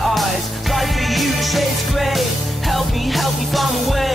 eyes. Life for you shades grey. Help me, help me find my way.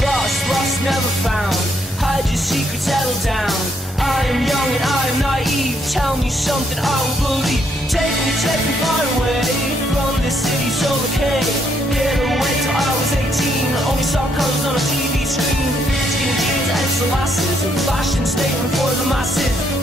Lost, lost, never found. Hide your secrets, settle down. I am young and I am naive. Tell me something I will believe. Take me, take me far away from this city so decay. Get away till I was 18. Only saw colors on a TV screen. Skinny jeans and sunglasses flashing state statement for the masses.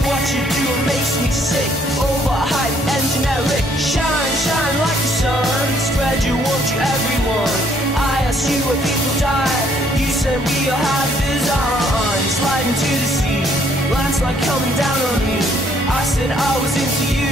I was into you.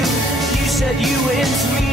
You said you were into me.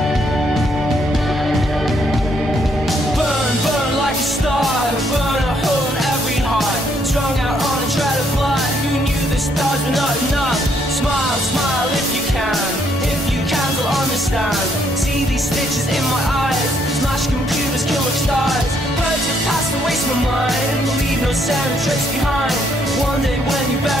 images in my eyes. Smash computers, kill the stars. Birds have passed waste my mind. Leave no sound trace behind. One day when you bury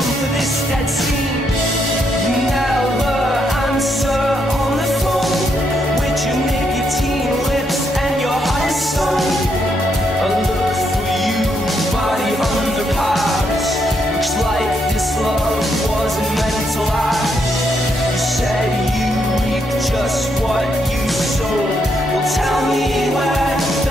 come for this dead scene.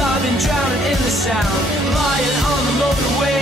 diving, drowning in the sound. Lying on the motorway,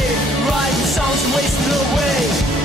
writing songs and wasting away.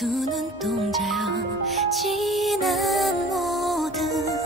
두 눈동자여 지난 모든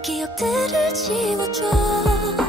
기억들을 지워줘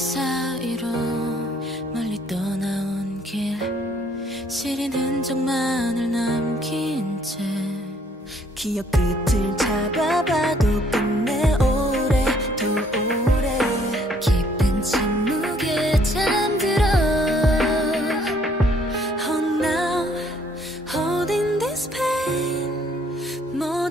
사이로 멀리 떠나온 길 시린 흔적만을 남긴 채 기억 끝을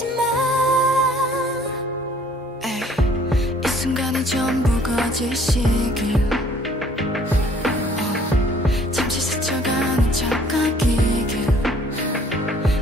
이 순간이 전부 거짓이길. 어, 잠시 스쳐가는 착각이길.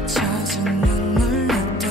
젖은 눈물로도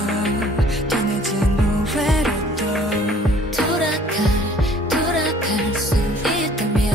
뒤늦은 후회로도 돌아갈 수 있다면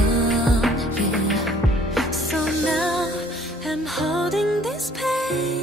holding this pain.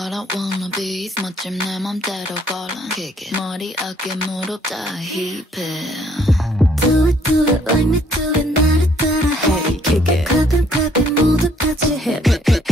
what I wanna be 멋짐 내 맘대로 걸어 kick it 머리 어깨 무릎 다 힙해 Do it do it like me do it 나를 따라 hey kick it clap 가끔 모두 같이 hip hip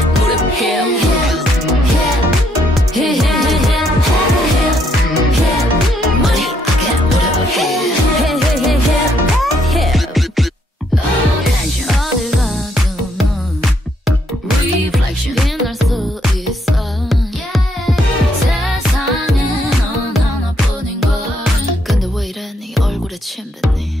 얼굴에 침 뱉네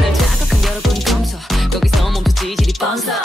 날 자극한 여러분 검소 거기서 멈춰 지질이 뻔싸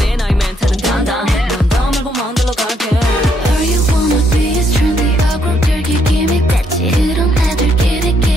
내 나이 멘탈은 단단해 난더 말고 먼 길로 갈게 All you wanna be is trendy 억울들기 기믹 같이 그런 애들끼리끼리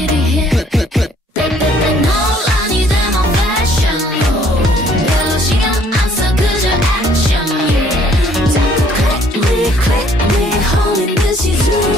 She's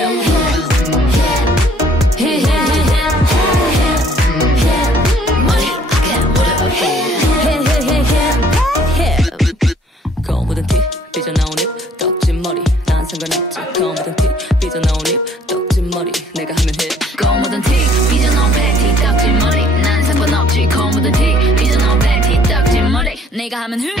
här men hur